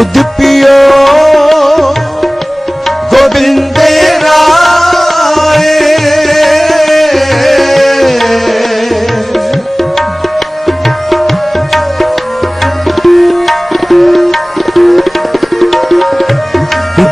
ਦੁੱਧ ਪੀਓ। ਗੋਬਿੰਦ ਰਾਏ।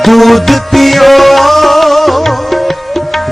ਦੁੱਧ ਪੀਓ।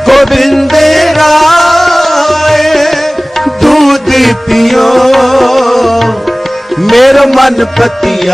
ਗੋਬਿੰਦ ਰਾਏ। ਦੁੱਧ ਪੀਓ। ਮਨ ਪਤਿਆਏ।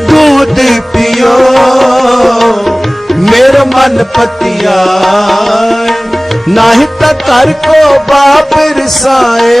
ਦੁੱਧ ਪਿਓ, ਮੇਰਾ ਮਨ ਪਤਿਆਏ। ਨਾਹਿ ਤਾਂ ਕਰ ਕੋ ਬਾਪ ਰਸਾਏ।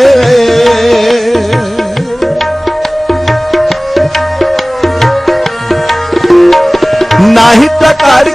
ਨਾਹੀ ਤਾਂ ਕਰ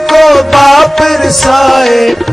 সায়